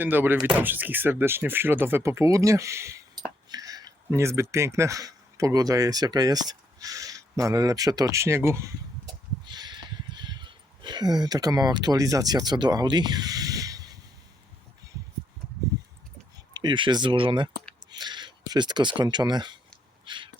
Dzień dobry, witam wszystkich serdecznie w środowe popołudnie. Niezbyt piękne. Pogoda jest jaka jest, no ale lepsze to od śniegu. E, Taka mała aktualizacja co do Audi. Już jest złożone. Wszystko skończone.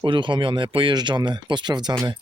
Uruchomione, pojeżdżone, posprawdzane.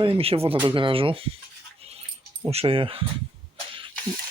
Dostaje mi się woda do garażu. Muszę je.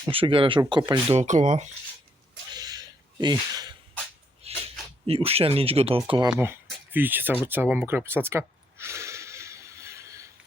Muszę garaż obkopać dookoła i, i uszczelnić go dookoła, bo widzicie cała, cała mokra posadzka.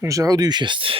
Także Audi już jest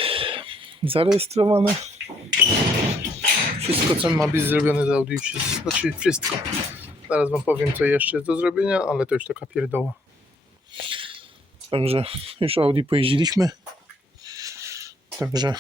zarejestrowane. Wszystko co ma być zrobione z Audi już jest, znaczy wszystko. Zaraz wam powiem co jeszcze jest do zrobienia, ale to już taka pierdoła. Także już Audi pojeździliśmy. Także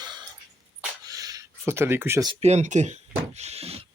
fotelik już jest wpięty.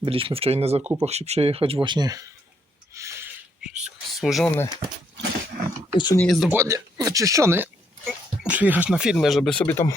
Byliśmy wczoraj na zakupach się przejechać właśnie. Wszystko jest złożone. Jeszcze nie jest dokładnie wyczyszczony. Muszę jechać na firmę, żeby sobie tam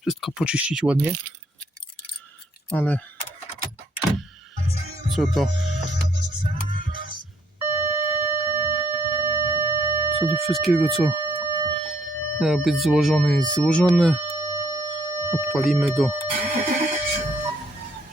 wszystko poczyścić ładnie. Ale co do co do wszystkiego co miało być złożone jest złożone odpalimy go.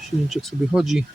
Silniczek sobie chodzi.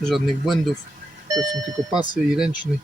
Żadnych błędów. To są tylko pasy i ręczny.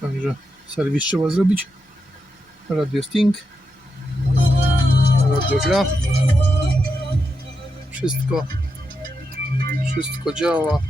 Także serwis trzeba zrobić. Radio Sting. Radio gra. Wszystko. Wszystko działa.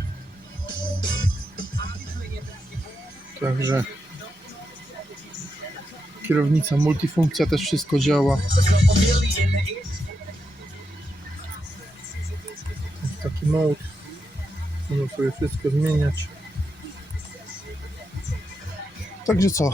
Także kierownica multifunkcja też wszystko działa. Taki mode możemy sobie wszystko zmieniać. Także co?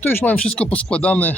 To już mam wszystko poskładane.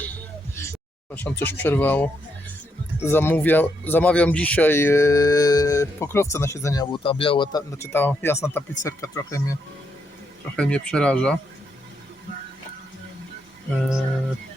Przepraszam coś przerwało. Zamówia, zamawiam dzisiaj e, pokrowce na siedzenia, bo ta biała, ta, znaczy ta jasna tapicerka trochę mnie, trochę mnie przeraża. E,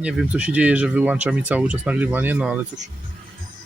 nie wiem co się dzieje, że wyłącza mi cały czas nagrywanie, no ale cóż.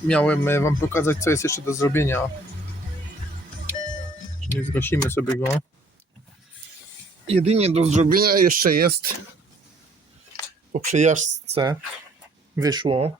Miałem e, wam pokazać co jest jeszcze do zrobienia. Czyli zgasimy sobie go. Jedynie do zrobienia jeszcze jest po przejażdżce wyszło,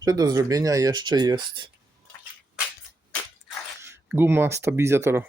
że do zrobienia jeszcze jest guma stabilizatora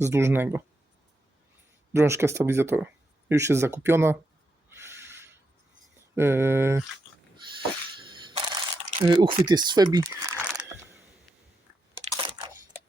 wzdłużnego. Drążka stabilizatora. Już jest zakupiona. Yy, yy, uchwyt jest z Febi.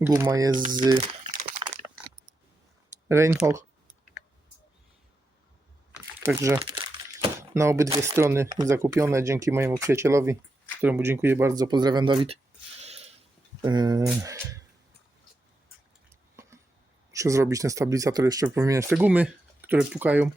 Guma jest z Reinhoch. Także na obydwie strony zakupione dzięki mojemu przyjacielowi, któremu dziękuję bardzo. Pozdrawiam Dawid. Yy, Muszę zrobić ten stabilizator, jeszcze pomieniać te gumy, które pukają.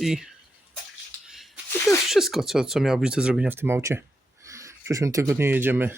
I, wszystko, co, co miało być do zrobienia w tym aucie. W przyszłym tygodniu jedziemy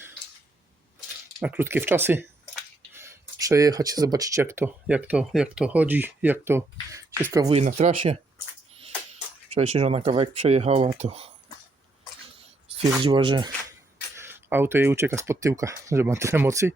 na krótkie wczasy. Przejechać, zobaczyć jak to, jak to, jak to chodzi, jak to się sprawuje na trasie. Wczoraj się żona kawałek przejechała, to stwierdziła, że auto jej ucieka spod tyłka, że ma tyle mocy.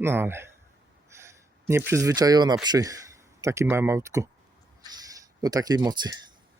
No ale nieprzyzwyczajona przy takim małym autku do takiej mocy.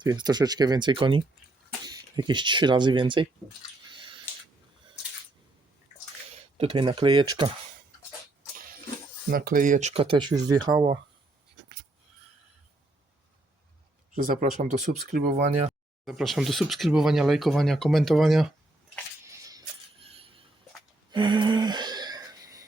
Tu jest troszeczkę więcej koni. Jakieś trzy razy więcej. Tutaj naklejeczka. Naklejeczka też już wjechała. Zapraszam do subskrybowania. Zapraszam do subskrybowania, lajkowania, komentowania. Eee,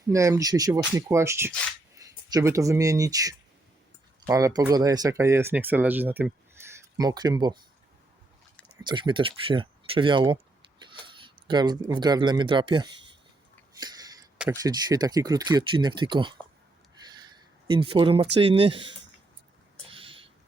Miałem dzisiaj się właśnie kłaść, żeby to wymienić, ale pogoda jest jaka jest. Nie chcę leżeć na tym mokrym, bo coś mi też się przewiało. W gardle mnie drapie. Także dzisiaj taki krótki odcinek, tylko informacyjny.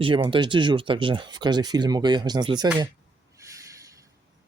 Dzisiaj mam też dyżur, także w każdej chwili mogę jechać na zlecenie.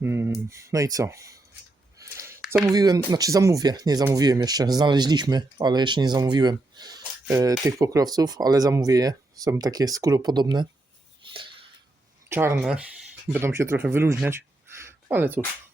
Mm, No i co? Zamówiłem, znaczy zamówię, nie zamówiłem jeszcze, znaleźliśmy, ale jeszcze nie zamówiłem e, tych pokrowców, ale zamówię je. Są takie skóropodobne, czarne, będą się trochę wyluźniać, ale cóż.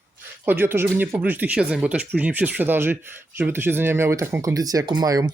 Chodzi o to, żeby nie pobrudzić tych siedzeń, bo też później przy sprzedaży, żeby te siedzenia miały taką kondycję, jaką mają.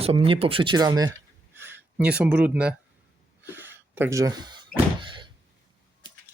Są niepoprzecierane, nie są brudne. Także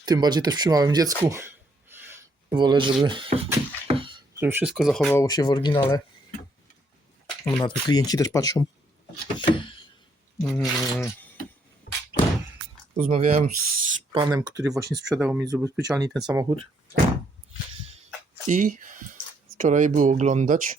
tym bardziej też przy małym dziecku wolę, żeby, żeby wszystko zachowało się w oryginale. Na to klienci też patrzą. Mm. Rozmawiałem z panem, który właśnie sprzedał mi z ubezpieczalni ten samochód. I wczoraj było oglądać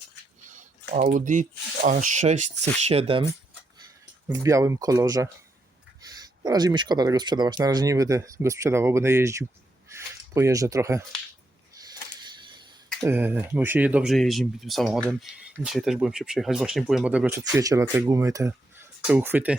Audi A6 C7 w białym kolorze. Na razie mi szkoda tego sprzedawać. Na razie nie będę go sprzedawał, będę jeździł. Pojeżdżę trochę. Yy, bo się dobrze jeździ tym samochodem. Dzisiaj też byłem się przejechać. Właśnie byłem odebrać od przyjaciela te gumy, te, te uchwyty.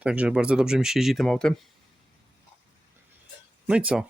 Także bardzo dobrze mi się jeździ tym autem. No i co?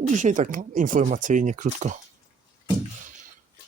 Dzisiaj tak informacyjnie, krótko.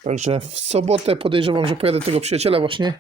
Także w sobotę podejrzewam, że pojadę tego przyjaciela właśnie,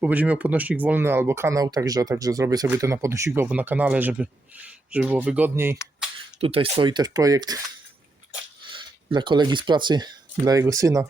bo będzie miał podnośnik wolny albo kanał, także, także zrobię sobie to na podnośniku na kanale, żeby, żeby było wygodniej. Tutaj stoi też projekt dla kolegi z pracy, dla jego syna,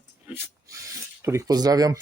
których pozdrawiam.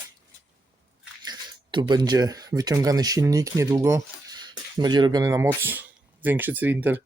Tu będzie wyciągany silnik niedługo. Będzie robiony na moc. Większy cylinder,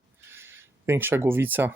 większa głowica.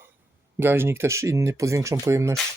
Gaźnik też inny, pod większą pojemność.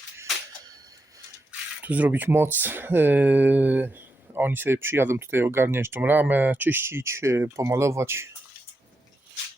Tu zrobić moc. Yy, oni sobie przyjadą tutaj ogarniać tą ramę, czyścić, yy, pomalować.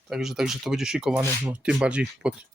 Także, także to będzie szykowane, no, tym bardziej pod,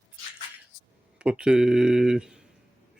pod yy,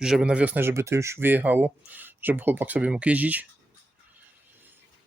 żeby na wiosnę, żeby to już wyjechało, żeby chłopak sobie mógł jeździć.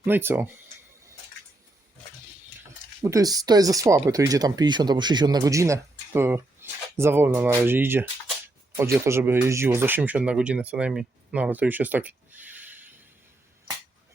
No i co? Bo to jest, to jest za słabe, to idzie tam 50 albo 60 na godzinę. To za wolno na razie idzie. Chodzi o to, żeby jeździło z 80 na godzinę co najmniej. No ale to już jest tak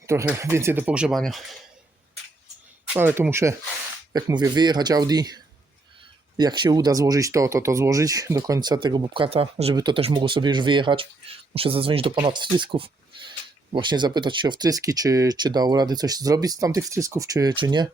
trochę więcej do pogrzebania. No ale to muszę, jak mówię, wyjechać Audi. Jak się uda złożyć to, to to złożyć do końca tego bobkata, żeby to też mogło sobie już wyjechać. Muszę zadzwonić do pana od wtrysków. Właśnie zapytać się o wtryski, czy, czy dał rady coś zrobić z tamtych wtrysków, czy, czy nie.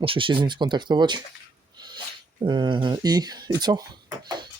Muszę się z nim skontaktować. Yy, I, I co?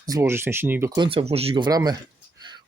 Złożyć ten silnik do końca, włożyć go w ramę,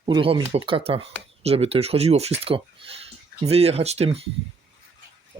uruchomić bobkata, żeby to już chodziło wszystko. Wyjechać tym.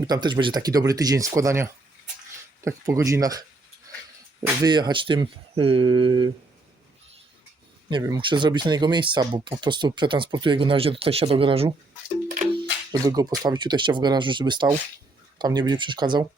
Tam też będzie taki dobry tydzień składania. Tak po godzinach. Wyjechać tym. Yy, nie wiem, muszę zrobić na niego miejsca, bo po prostu przetransportuję go na razie do teścia do garażu. Żeby go postawić u teścia w garażu, żeby stał. Tam nie będzie przeszkadzał.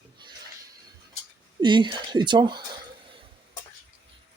I, i co?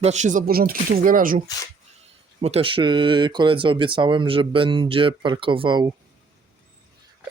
Brać się za porządki tu w garażu. Bo też yy, koledze obiecałem, że będzie parkował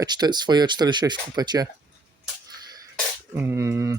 E4, swoje 4.6 w kupecie. Mm.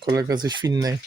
Kolega ze Świnnej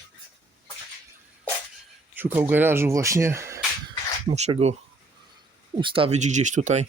szukał garażu właśnie. Muszę go ustawić gdzieś tutaj.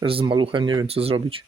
Też z maluchem nie wiem co zrobić.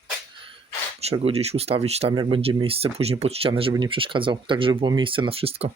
Muszę go gdzieś ustawić tam, jak będzie miejsce później pod ścianę, żeby nie przeszkadzał, tak żeby było miejsce na wszystko.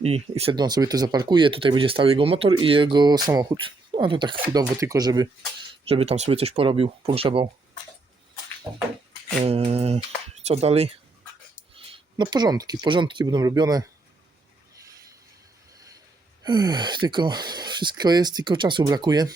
I, i wtedy on sobie to zaparkuje. Tutaj będzie stał jego motor i jego samochód. No to tak chwilowo tylko, żeby, żeby tam sobie coś porobił, pogrzebał. Eee, co dalej? No porządki, porządki będą robione. Tylko wszystko jest, tylko czasu brakuje.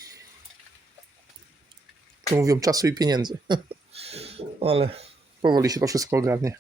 To mówią czasu i pieniędzy. Ale powoli się to wszystko ogarnie.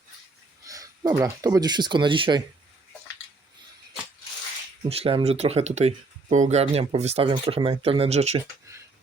Dobra, to będzie wszystko na dzisiaj. Myślałem, że trochę tutaj poogarniam, powystawiam trochę na internet rzeczy,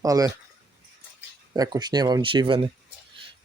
ale jakoś nie mam dzisiaj weny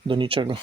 do niczego.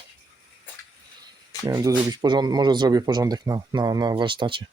Nie wiem, zrobić porządek, może zrobię porządek na, na, na warsztacie,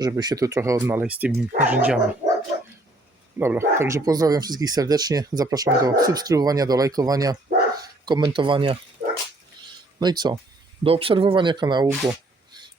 żeby się tu trochę odnaleźć z tymi narzędziami. Dobra, także pozdrawiam wszystkich serdecznie. Zapraszam do subskrybowania, do lajkowania, komentowania. No i co? Do obserwowania kanału, bo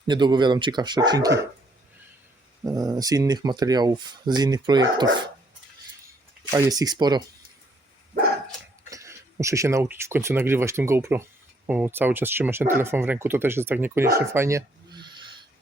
niedługo wiadomo ciekawsze odcinki e, z innych materiałów, z innych projektów. A jest ich sporo. Muszę się nauczyć w końcu nagrywać tym GoPro, bo cały czas trzyma się telefon w ręku, to też jest tak niekoniecznie fajnie.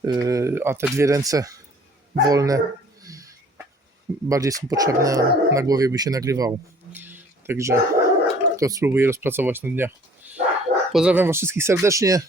E, A te dwie ręce wolne bardziej są potrzebne, a na głowie by się nagrywało. Także to spróbuję rozpracować na dnia. Pozdrawiam Was wszystkich serdecznie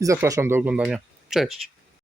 i zapraszam do oglądania. Cześć!